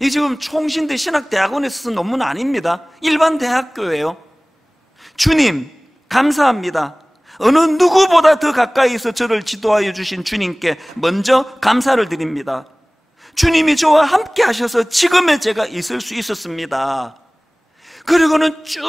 이 지금 총신대 신학대학원에서 쓴 논문 아닙니다. 일반 대학교예요. 주님, 감사합니다. 어느 누구보다 더 가까이서 저를 지도하여 주신 주님께 먼저 감사를 드립니다. 주님이 저와 함께 하셔서 지금의 제가 있을 수 있었습니다. 그리고는 쭉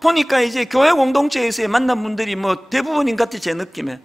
보니까 이제 교회 공동체에서의 만난 분들이 뭐 대부분인 것 같아, 제 느낌에.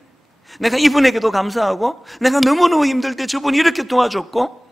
내가 이분에게도 감사하고, 내가 너무너무 힘들 때 저분이 이렇게 도와줬고,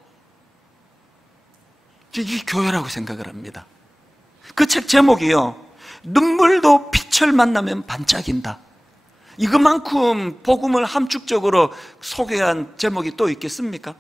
이 교회라고 생각을 합니다. 그 책 제목이요. 눈물도 빛을 만나면 반짝인다. 이것만큼 복음을 함축적으로 소개한 제목이 또 있겠습니까?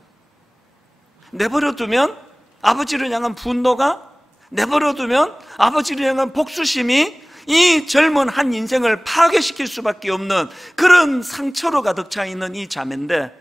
내버려두면 아버지를 향한 분노가 내버려두면 아버지를 향한 복수심이 이 젊은 한 인생을 파괴시킬 수밖에 없는 그런 상처로 가득 차 있는 이 자매인데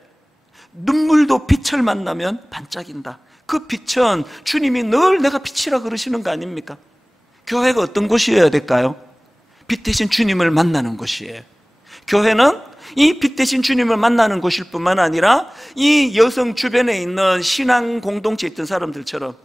눈물도 빛을 만나면 반짝인다. 그 빛은 주님이 늘 내가 빛이라 그러시는 거 아닙니까? 교회가 어떤 곳이어야 될까요? 빛 대신 주님을 만나는 곳이에요. 교회는 이 빛 대신 주님을 만나는 곳일 뿐만 아니라 이 여성 주변에 있는 신앙 공동체에 있던 사람들처럼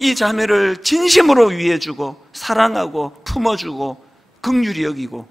이 자매를 진심으로 위해주고 사랑하고 품어주고 극률이 여기고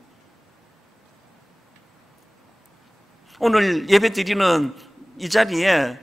오늘 예배 드리는 이 자리에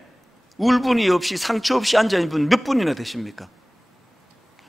울분이 없이 상처 없이 앉아있는 분 몇 분이나 되십니까?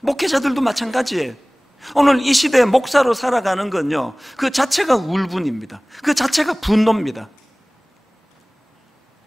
목회자들도 마찬가지예요. 오늘 이 시대에 목사로 살아가는 건요, 그 자체가 울분입니다. 그 자체가 분노입니다.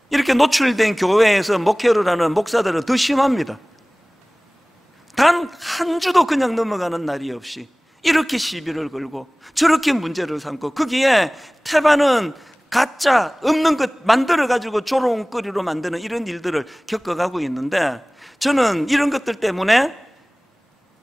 이렇게 노출된 교회에서 목회를 하는 목사들은 더 심합니다. 단 한 주도 그냥 넘어가는 날이 없이 이렇게 시비를 걸고 저렇게 문제를 삼고 거기에 태반은 가짜 없는 것 만들어 가지고 조롱거리로 만드는 이런 일들을 겪어가고 있는데 저는 이런 것들 때문에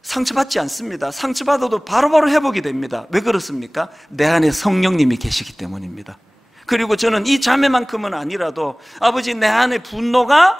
상처받지 않습니다. 상처받아도 바로바로 회복이 됩니다. 왜 그렇습니까? 내 안에 성령님이 계시기 때문입니다. 그리고 저는 이 자매만큼은 아니라도 아버지 내 안에 분노가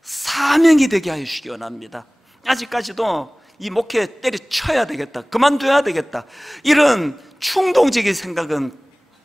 사명이 되게 하여 주시기 원합니다. 아직까지도 이 목회 때려쳐야 되겠다. 그만둬야 되겠다. 이런 충동적인 생각은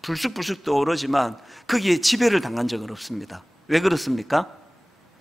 불쑥불쑥 떠오르지만 거기에 지배를 당한 적은 없습니다. 왜 그렇습니까?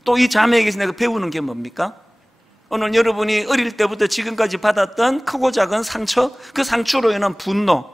또 이 자매에게서 내가 배우는 게 뭡니까? 오늘 여러분이 어릴 때부터 지금까지 받았던 크고 작은 상처, 그 상처로 인한 분노,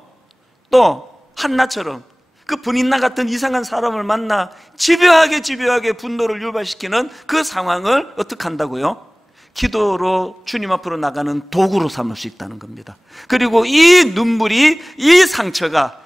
또 한나처럼 그 분인나 같은 이상한 사람을 만나 집요하게 집요하게 분노를 유발시키는 그 상황을 어떻게 한다고요? 기도로 주님 앞으로 나가는 도구로 삼을 수 있다는 겁니다. 그리고 이 눈물이, 이 상처가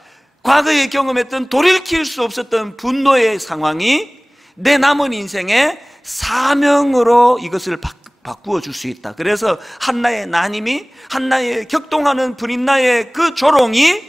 과거에 경험했던 돌이킬 수 없었던 분노의 상황이 내 남은 인생의 사명으로 이것을 바꾸어 줄 수 있다. 그래서 한나의 난임이 한나의 격동하는 불인나의 그 조롱이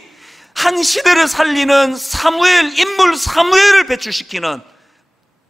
한 시대를 살리는 사무엘 인물 사무엘을 배출시키는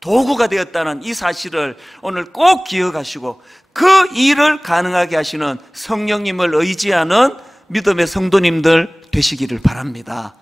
도구가 되었다는 이 사실을 오늘 꼭 기억하시고 그 일을 가능하게 하시는 성령님을 의지하는 믿음의 성도님들 되시기를 바랍니다.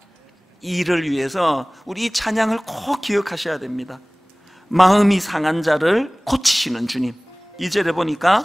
이 일을 위해서 우리 이 찬양을 꼭 기억하셔야 됩니다. 마음이 상한 자를 고치시는 주님. 이절에 보니까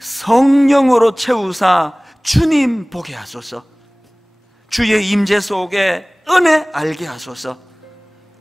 성령으로 채우사 주님 보게 하소서. 주의 임재 속에 은혜 알게 하소서.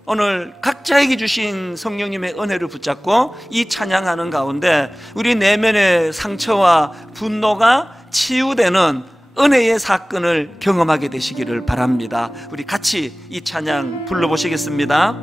오늘 각자에게 주신 성령님의 은혜를 붙잡고 이 찬양하는 가운데 우리 내면의 상처와 분노가 치유되는 은혜의 사건을 경험하게 되시기를 바랍니다. 우리 같이 이 찬양 불러보시겠습니다.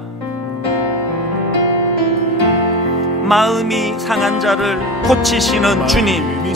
마음이 상한 자를 고치시는 주님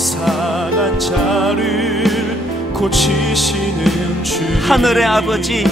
하늘의 아버지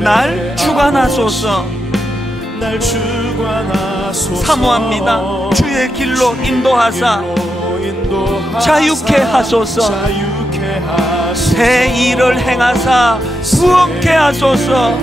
날 주관하소서 사모합니다. 주의 길로 인도하사. 자유케 하소서. 새 일을 행하사. 부흥케 하소서.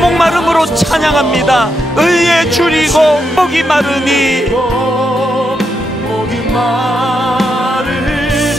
목마름으로 찬양합니다. 의에 줄이고 목이 마르니.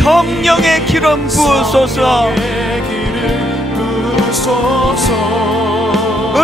성령의 기름 부으소서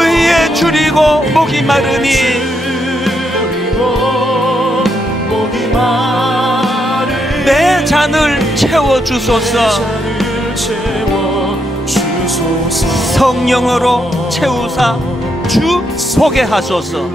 의에 줄이고 목이 마르니. 내 잔을 채워주소서. 성령으로 채우사 주 보게 하소서.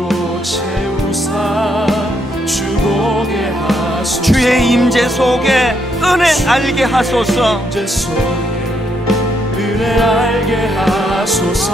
주의 임재 속에 은혜 알게 하소서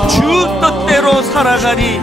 주 뜻대로 살아가리.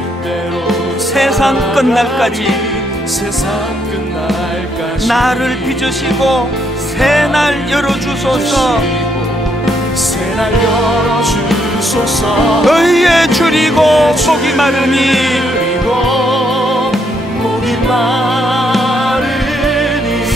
세상 끝날까지. 나를 빚으시고 새날 열어주소서. 새날 열어주소서. 의에 줄이고 목이 마르니.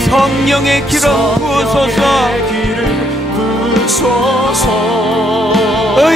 성령의 기름 부으소서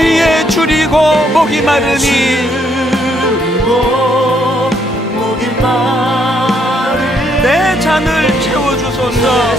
의에 줄이고 목이 마르니 내 잔을 채워주소서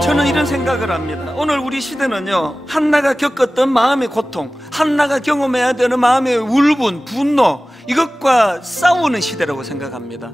저는 이런 생각을 합니다. 오늘 우리 시대는요, 한나가 겪었던 마음의 고통, 한나가 경험해야 되는 마음의 울분, 분노, 이것과 싸우는 시대라고 생각합니다.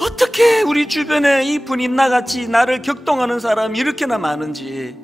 어떻게 우리 주변에 이 분이 나같이 나를 격동하는 사람이 이렇게나 많은지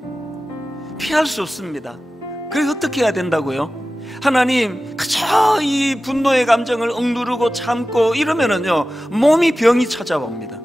피할 수 없습니다. 그래 어떻게 해야 된다고요? 하나님, 그저 이 분노의 감정을 억누르고 참고 이러면은요, 몸이 병이 찾아옵니다.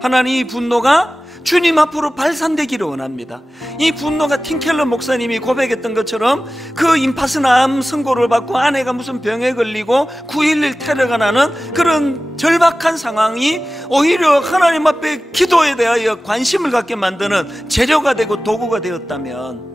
하나님 이 분노가 주님 앞으로 발산되기를 원합니다. 이 분노가 틴켈러 목사님이 고백했던 것처럼 그 임파스남 선고를 받고 아내가 무슨 병에 걸리고 9.11 테러가 나는 그런 절박한 상황이 오히려 하나님 앞에 기도에 대하여 관심을 갖게 만드는 재료가 되고 도구가 되었다면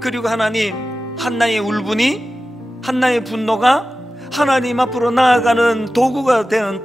그리고 하나님 한나의 울분이 한나의 분노가 하나님 앞으로 나아가는 도구가 된,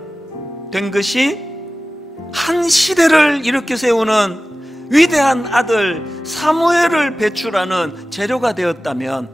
된 것이 한 시대를 이렇게 세우는 위대한 아들 사무엘을 배출하는 재료가 되었다면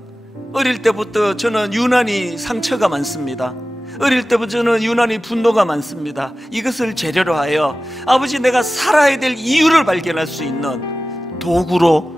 어릴 때부터 저는 유난히 상처가 많습니다. 어릴 때부터 저는 유난히 분노가 많습니다. 이것을 재료로 하여 아버지 내가 살아야 될 이유를 발견할 수 있는 도구로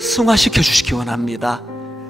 승화시켜 주시기 원합니다.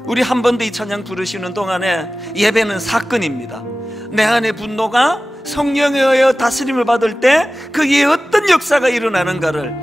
우리 한 번 더 이 찬양 부르시는 동안에 예배는 사건입니다. 내 안의 분노가 성령에 의해 다스림을 받을 때 거기에 어떤 역사가 일어나는가를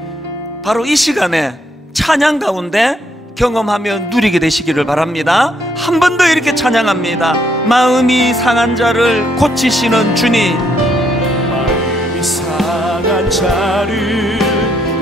바로 이 시간에 찬양 가운데 경험하며 누리게 되시기를 바랍니다. 한 번 더 이렇게 찬양합니다. 마음이 상한 자를 고치시는 주님. 마음이 상한 자를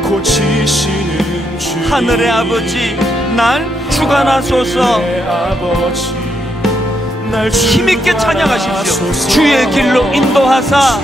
고치시는 주 하늘의 아버지, 날 주관하소서. 하늘의 아버지 날 힘있게 찬양하십시오. 주의 길로 인도하사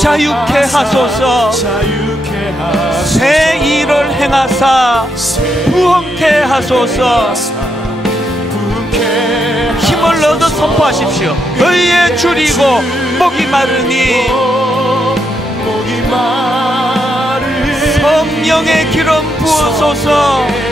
자유케 하소서. 새 일을 행하사 부흥케 하소서. 힘을 얻어 선포하십시오. 의에 줄이고 목이 마르니 성령의 기름 부어소서.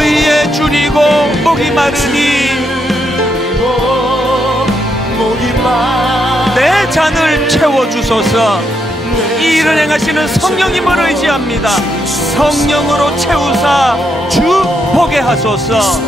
의에 줄이고 목이 마르니 내 잔을 채워주소서. 이 일을 행하시는 성령님을 의지합니다. 성령으로 채우사 주 보게 하소서.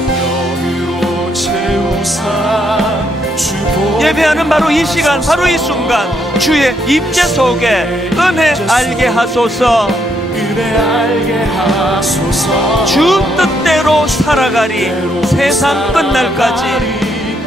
예배하는 바로 이 시간, 바로 이 순간 주의 임재 속에 은혜 알게 하소서. 은혜 알게 하소서. 주 뜻대로 살아가리. 세상 끝날까지.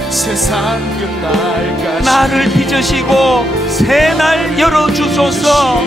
세상 끝날까지. 나를 빚으시고 새날 열어주소서.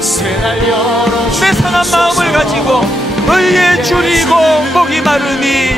새날 열어 내 상한 마음을 가지고 의에 줄이고 목이 마르니.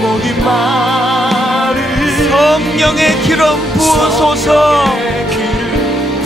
목이 마르니. 성령의 기름 부으소서. 기름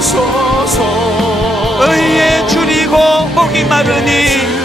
부소서 의에 줄이고 목이 마르니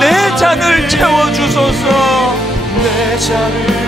내 잔을 채워주소서.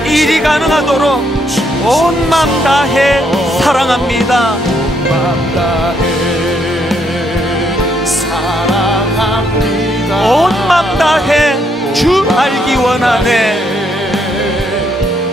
일이 가능하도록 온 맘 다해 사랑합니다. 맘 다해 사랑합니다. 온맘 다해 주알 알기 원하네.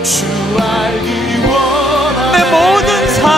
주 알기 원하네. 내 모든 삶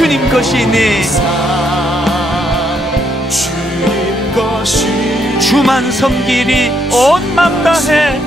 주님 것이니. 주만 섬기리 온 맘 다해.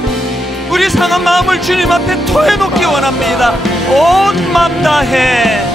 우리 상한 마음을 주님 앞에 토해놓기 원합니다. 온 맘 다해.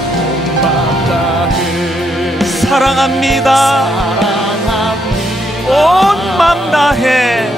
사랑합니다. 온 맘 다해.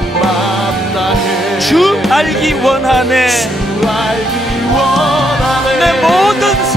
주 알기 원하네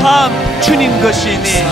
삶 주님 것이니.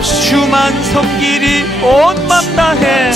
주만 섬기리 온 맘 다해.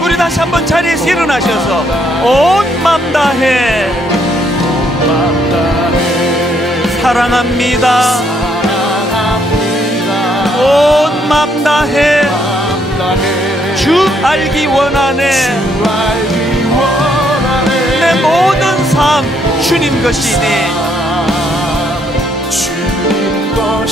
우리 다시 한번 자리에서 일어나셔서 온 맘 다해. 사랑합니다. 온 맘 다해. 주 알기 원하네 주님 것이니.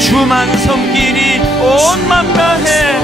주만 섬기리 온맘 다해.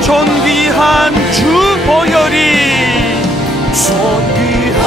존귀한 주 보혈이. 존귀한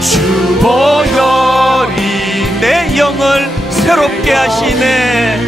주 보혈이 내 영을 새롭게 하시네.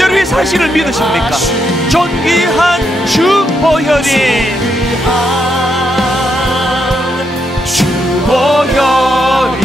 여러분 이 사실을 믿으십니까? 존귀한 주 보혈이 주 보혈이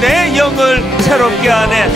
내 영을 새롭게 하네.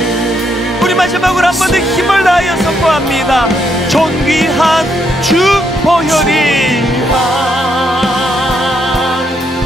우리 마지막으로 한 번 더 힘을 다하여 선포합니다. 존귀한 주 보혈이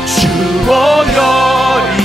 주 보혈이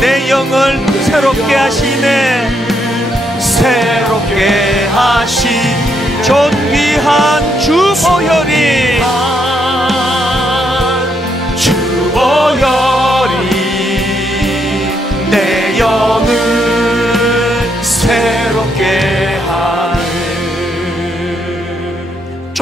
내 영을 새롭게 하시네. 새롭게 하신 존귀한 주 보혈이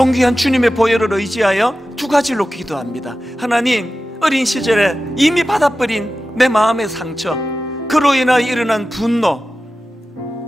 존귀한 주님의 보혈을 의지하여 두 가지로 기도합니다 하나님 어린 시절에 이미 받아버린 내 마음의 상처 그로 인하여 일어난 분노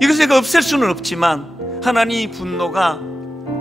이것을 없앨 수는 없지만 하나님 이 분노가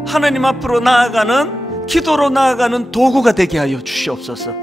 하나님 앞으로 나아가는 기도로 나아가는 도구가 되게 하여 주시옵소서.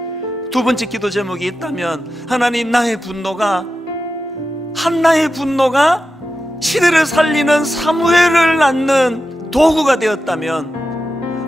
두 번째 기도 제목이 있다면 하나님 나의 분노가 한나의 분노가 시대를 살리는 사무엘을 낳는 도구가 되었다면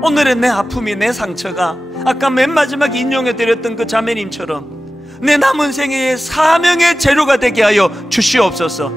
오늘의 내 아픔이 내 상처가 아까 맨 마지막 인용해 드렸던 그 자매님처럼 내 남은 생애의 사명의 재료가 되게 하여 주시옵소서.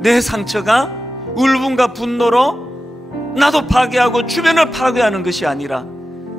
내 상처가 울분과 분노로 나도 파괴하고 주변을 파괴하는 것이 아니라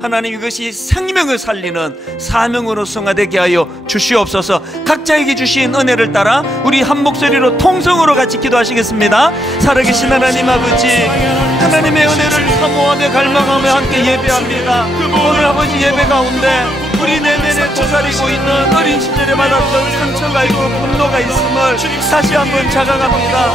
하나님 이것이 생명을 살리는 사명으로 성화되게 하여 주시옵소서. 각자에게 주신 은혜를 따라 우리 한 목소리로 통성으로 같이 기도하시겠습니다. 살아계신 하나님 아버지 하나님의 은혜를 사모하며 갈망하며 함께 예배합니다. 오늘 아버지 예배 가운데 우리 내면에 고사리고 있는 어린 시절에 받았던 상처가 있고 분노가 있음을 다시 한번 자각합니다.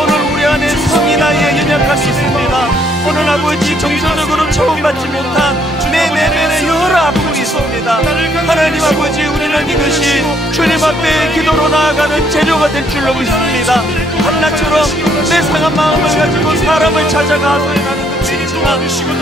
오늘 우리 안에 성이 나의 연약함이 있습니다. 오늘 아버지 정서적으로 처음받지 못한 내 내면에 여러 아픔이 있습니다. 하나님 아버지 우리는 이것이 주님 앞에 기도로 나아가는 재료가 될 줄로 믿습니다. 한나처럼 내 상한 마음을 가지고 사람을 찾아가 소리나는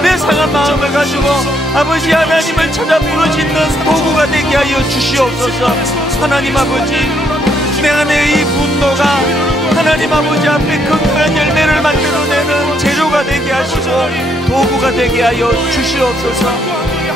내 상한 마음을 가지고 아버지 하나님을 찾아 부르짖는 도구가 되게 하여 주시옵소서. 하나님 아버지 내 안에 이 분노가 하나님 아버지 앞에 건강한 열매를 만들어내는 재료가 되게 하시고 도구가 되게 하여 주시옵소서.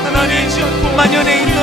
하나님 만연해 있는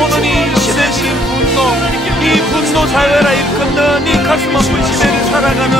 오늘 이 시대신 분노 이 분노 사회라 일컫는 이 가슴 아픈 시대를 살아가는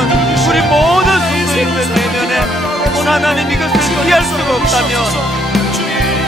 우리 모든 성도님들 내면에 하나님 이것을 피할 수가 없다면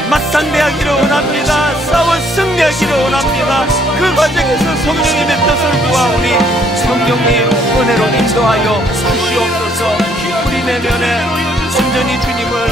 맞상대하기를 원합니다. 싸워 승리하기를 원합니다. 그 과정에서 성령님의 뜻을 구하오니 성령님 은혜로 인도하여 주시옵소서 우리 내면에 온전히 주님을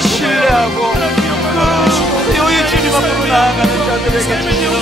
신뢰하고 그 뼈의 주님 앞으로 나아가는 자들에게 주시는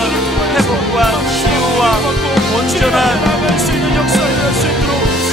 회복과 치유와 온전한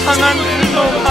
강한 분노가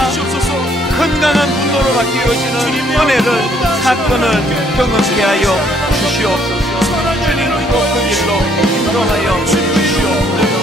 건강한 분노로 바뀌어지는 은혜를 사건을 경험케 하여 주시옵소서. 주님으로 그 길로 인도하여 주시옵소서.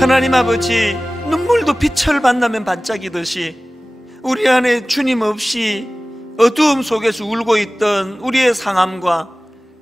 하나님 아버지 눈물도 빛을 만나면 반짝이듯이 우리 안에 주님 없이 어두움 속에서 울고 있던 우리의 상함과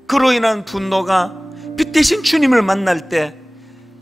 그로 인한 분노가 빛 대신 주님을 만날 때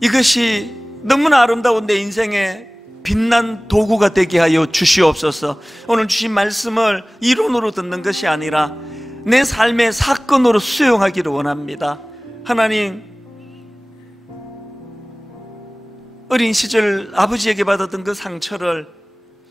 이것이 너무나 아름다운 내 인생의 빛난 도구가 되게 하여 주시옵소서. 오늘 주신 말씀을 이론으로 듣는 것이 아니라 내 삶의 사건으로 수용하기를 원합니다. 하나님, 어린 시절 아버지에게 받았던 그 상처를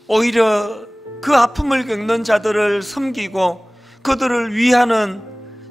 오히려 그 아픔을 겪는 자들을 섬기고 그들을 위하는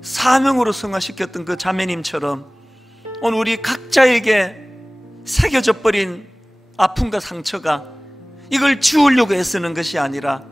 사명으로 성화시켰던 그 자매님처럼 오늘 우리 각자에게 새겨져 버린 아픔과 상처가 이걸 지우려고 애쓰는 것이 아니라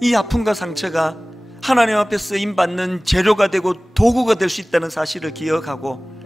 이 아픔과 상처가 하나님 앞에 쓰임 받는 재료가 되고 도구가 될 수 있다는 사실을 기억하고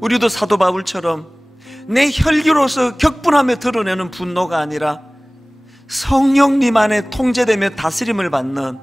우리도 사도 바울처럼 내 혈기로서 격분하며 드러내는 분노가 아니라 성령님 안에 통제되며 다스림을 받는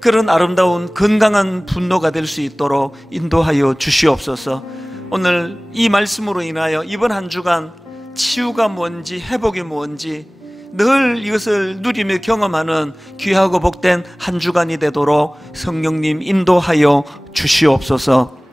그런 아름다운 건강한 분노가 될 수 있도록 인도하여 주시옵소서. 오늘 이 말씀으로 인하여 이번 한 주간 치유가 뭔지 회복이 뭔지 늘 이것을 누리며 경험하는 귀하고 복된 한 주간이 되도록 성령님 인도하여 주시옵소서.